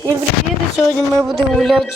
Всім привіт! І Сьогодні ми будемо гуляти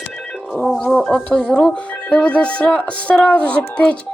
в оту ігру. Ми будемо сра- сразу же петь,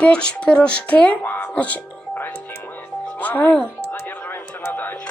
печь пирожки. Значить, Прости, мы с Чё? мамой задерживаемся на даче.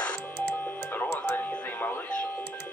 Роза, Лиза и малыш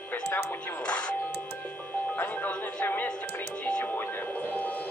в гостях у Тимони. Они должны все вместе прийти сегодня.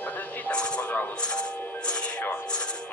Подожди там, их, пожалуйста. Еще.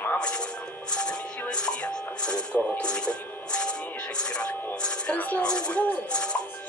Мамочка там намесила тесто. Відкого И ти пекли вкуснейших пирожков. Прислали з галереї. Все,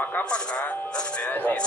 пока-пока. До связи.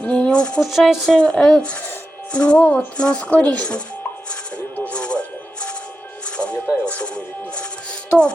не, не ухудшайся е, голод на скоріше. Він дуже уважний. Пам'ятає особливі дні. Стоп.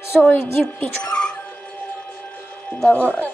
Все, йди в пічку. Давай. Там.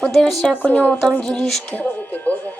Подивишся, як у нього там ділішки. Хвалити Бога.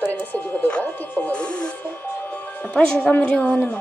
Принесуть годувати, помолимося. На першій камері його нема.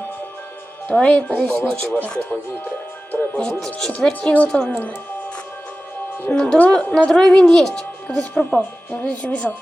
Давай подивись на важке повітря. В четвертій його теж нема. Як На, у друг, вас на другий він є. Кудись пропав. Я кудись убіжав.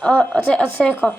А, а це, а це яка?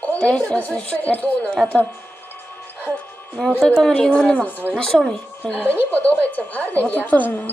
Коли Десь, це привезуть четверта. Ферідуна? П'ята. Ну, той камері його нема. На сьомій. Мені подобається гарне Ось ім'я. тут теж нема.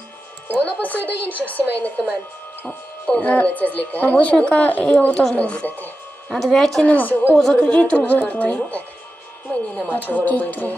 Воно пасує до інших сімейних імен. На- Повернеться з лікарні. на восьмика його теж нема. На дев'ятій нема. О, прибиратимеш труби твої. Мені нема чого робити.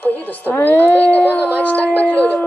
Поїду з тобою. Вийдемо на матч, так, Петлюлю?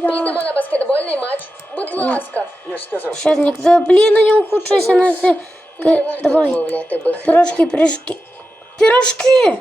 Підемо на баскетбольний матч. Будь ласка. Я ж сказав, що Щасник, да блін, у нього ухудшайся на це. Не варто Давай. вмовляти. Пирожки, пирожки. Пирожки!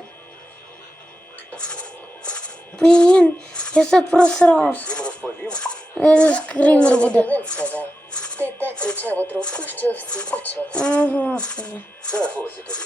Блін, я це просрав. розповів. Е, Скример буде. Він сказав. Ти так кричав у трубку, що всі почули. О, господи. Та годі тобі.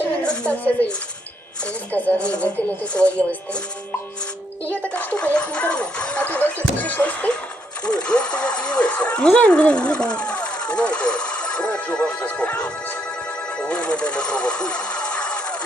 Він розстався за їх. Ти сказав їй викинути твої листи. Є така штука, як інтернет. А ти досі пишеш листи? Ви гляньте, як їй. Може він буде виглядати? Знаєте, раджу вам заспокоїтися. Ви мене не провокуйте.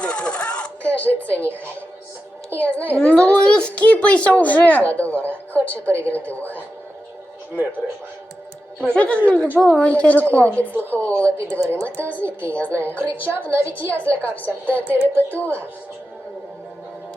Не треба. Каже, це Ніхаль. Я знаю, Ну, ти давай зараз скіпайся Прийшла вже. до Лора. Хоче перевірити вуха. Не треба. Що тут не було Якщо я не антиреклами? підслуховувала під дверима, то звідки я знаю? Кричав, навіть я злякався. Та ти репетував.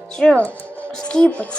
Все, скипать.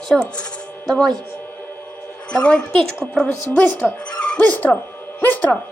Все, давай. Давай печку пробить. Быстро, быстро, быстро.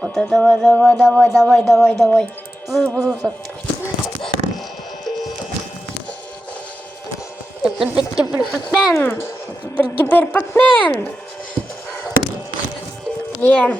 Вот это давай, давай, давай, давай, давай, давай. Тут буду так. Пен. Теперь патмен. Блин.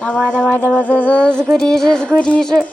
Давай, давай, давай, давай, сгори же, сгори же.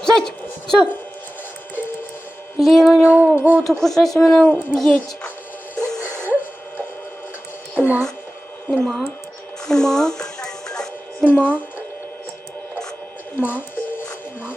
Взять! Все! Блін, у нього голод щось мене вб'ють. Нема. Нема. Нема. Нема. Нема. Нема.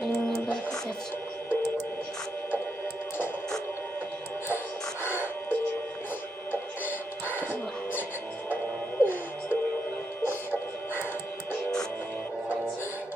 Блін, мені буде капець.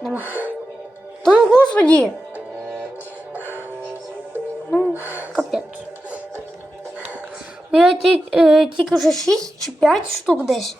Нема. Та ну господи! Ну, капець. Ну, Я е, тільки вже 6 чи 5 штук десь.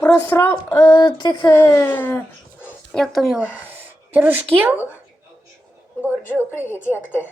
Просрав е, тих. Е, як там його? Пірожків, Борджо, привіт, як ти?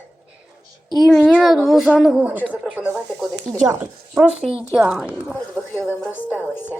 і мені було заново Хочу запропонувати кудись. Ідеально. Просто ідеально. Ми з Бахлюлем розсталися.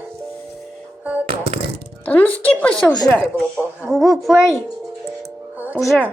А так. Та ну скіпайся вже. Google Play. Уже.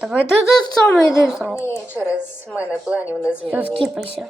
Давай ти ти саме йди. Ні, через мене планів не Все, змінює. скіпайся.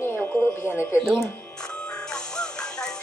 Ні, у клуб я не піду. Блін.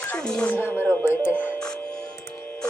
Що мені з вами робити?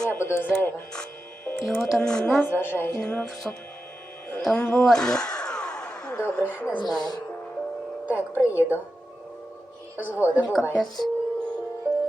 Я буду зайва. Його там нема. І зважай. нема в соп. Там була і. Добре, не знаю. Так, приїду. Згода, бувай.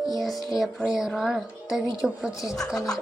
Если я проиграю, то видео будет конец.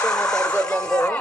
Що не так з одним дором?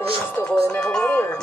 Він з тобою не говорив.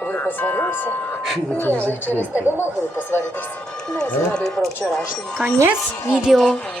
Ви посварилися? Ні, але через тебе могли посваритись. Не згадуй про вчорашнє. Конец видео.